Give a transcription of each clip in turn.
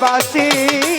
বাসি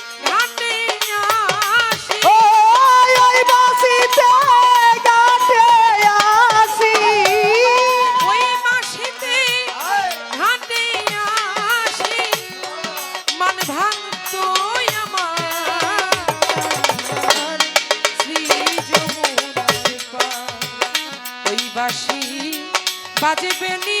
বাজবে নি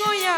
গোয়া।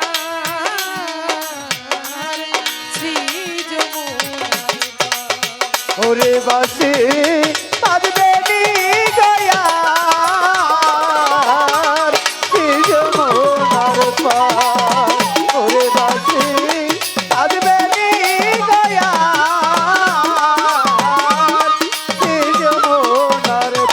ওরে বাসে বাজবে নি গোয়া।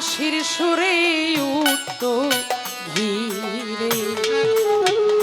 হাসির সুরে উঠত ঘিরে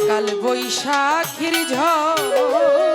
কাল বৈশাখীর ঝড়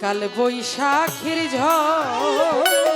কাল বৈশাখের ঝড়।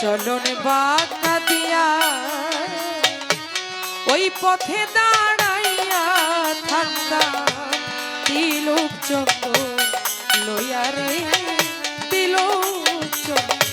চলন বাধা দিয়া, ওই পথে দাঁড়াইয়া থাকতা তিলুক চন্দ্র লইয়া রে তিলুক চন্দ্র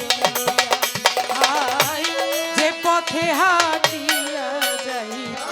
যে পথে হাতিয়া যাইত,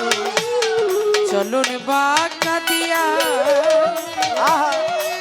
চলন বাধা দিয়া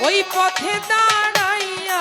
ওই পথে দাঁড়াইয়া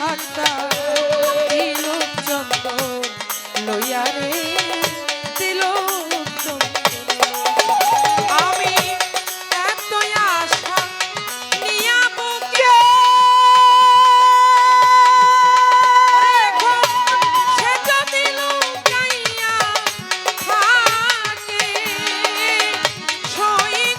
থাকতা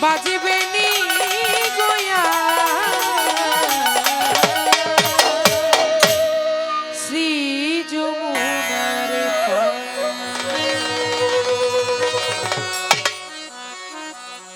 বাজিবে